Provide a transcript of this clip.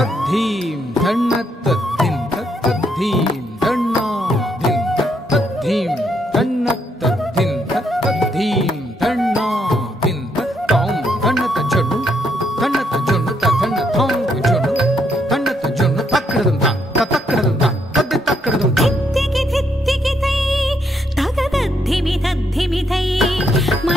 तद्धीं धण्ड तद्धिं तत्तीम्